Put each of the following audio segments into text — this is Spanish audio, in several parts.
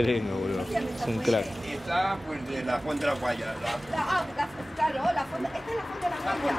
así. Qué lindo, boludo. Es un crack. Y está pues de la Fuente de la Guaya. Ah, la- claro, la fonda, esta es la Fuente de la Guaya.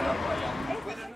Guaya.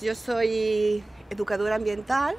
Yo soy educadora ambiental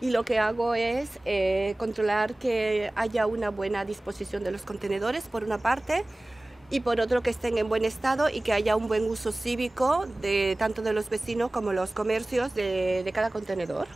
y lo que hago es eh, controlar que haya una buena disposición de los contenedores, por una parte, y por otro que estén en buen estado y que haya un buen uso cívico de tanto de los vecinos como los comercios de, de cada contenedor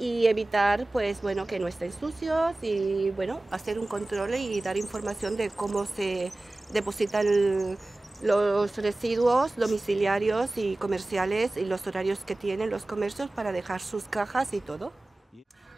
y evitar pues bueno que no estén sucios y bueno hacer un control y dar información de cómo se depositan los residuos domiciliarios y comerciales y los horarios que tienen los comercios para dejar sus cajas y todo.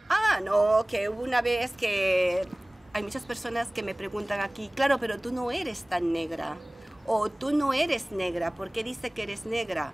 Ah, no, que una vez que hay muchas personas que me preguntan aquí, claro, pero tú no eres tan negra o tú no eres negra, ¿por qué dice que eres negra?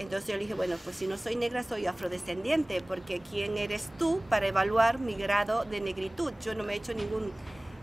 Entonces yo le dije, bueno, pues si no soy negra soy afrodescendiente, porque ¿quién eres tú para evaluar mi grado de negritud? Yo no me he hecho ningún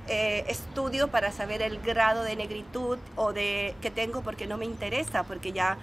eh, estudio para saber el grado de negritud o de que tengo porque no me interesa, porque ya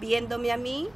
viéndome a mí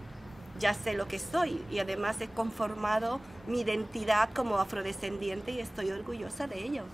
ya sé lo que soy y además he conformado mi identidad como afrodescendiente y estoy orgullosa de ello.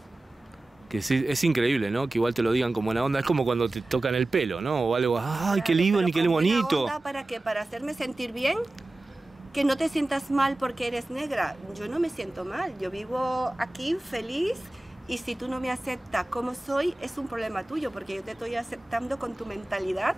Que es increíble, ¿no? Que igual te lo digan como una onda. Es como cuando te tocan el pelo, ¿no? O algo, ¡ay, qué lindo, ni qué bonito! onda, ¿Para qué? Para hacerme sentir bien. Que no te sientas mal porque eres negra. Yo no me siento mal. Yo vivo aquí feliz y si tú no me aceptas como soy, es un problema tuyo porque yo te estoy aceptando con tu mentalidad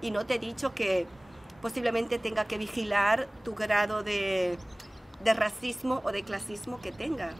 y no te he dicho que posiblemente tenga que vigilar tu grado de, de racismo o de clasismo que tenga.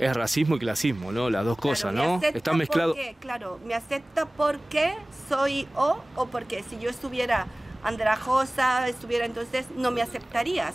Es racismo y clasismo, ¿no? Las dos cosas, Claro, ¿no? mezclados. porque, claro, me acepta porque soy O o porque si yo estuviera andrajosa, estuviera entonces, no me aceptarías.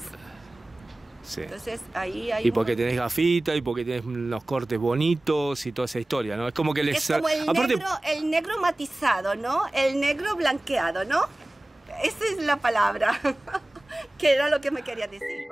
Sí. Entonces ahí hay... Y porque un- tenés gafita y porque tenés unos cortes bonitos y toda esa historia, ¿no? Es como que les... Es como el Aparte, negro, el negro matizado, ¿no? El negro blanqueado, ¿no? Esa es la palabra, que era lo que me quería decir.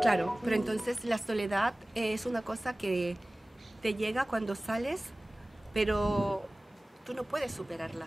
Claro, pero entonces la soledad es una cosa que te llega cuando sales, pero tú no puedes superarla,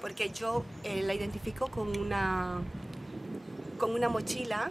porque yo eh, la identifico con una, con una mochila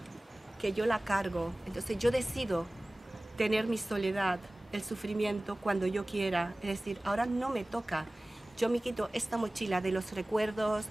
que yo la cargo, entonces yo decido tener mi soledad, el sufrimiento cuando yo quiera, es decir, ahora no me toca, yo me quito esta mochila de los recuerdos,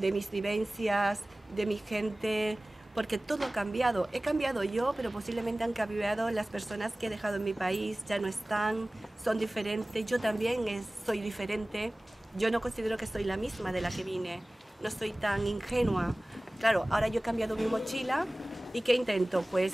de mis vivencias, de mi gente, porque todo ha cambiado. He cambiado yo, pero posiblemente han cambiado las personas que he dejado en mi país, ya no están, son diferentes. Yo también es- soy diferente. Yo no considero que soy la misma de la que vine. No soy tan ingenua. Claro, ahora yo he cambiado mi mochila y ¿qué intento? Pues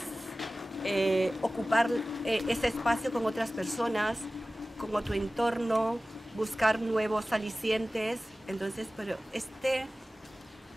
eh, ocupar eh, ese espacio con otras personas, con otro entorno, buscar nuevos alicientes. Entonces, pero este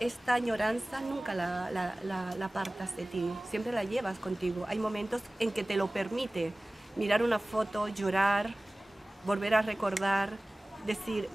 esta añoranza nunca la, la, la- la apartas de ti, siempre la llevas contigo. Hay momentos en que te lo permite mirar una foto, llorar, volver a recordar, decir,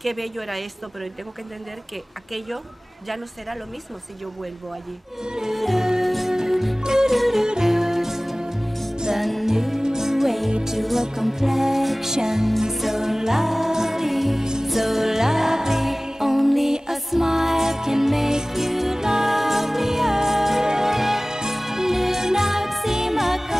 qué bello era esto, pero tengo que entender que aquello ya no será lo mismo si yo vuelvo allí.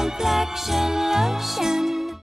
complexion lotion.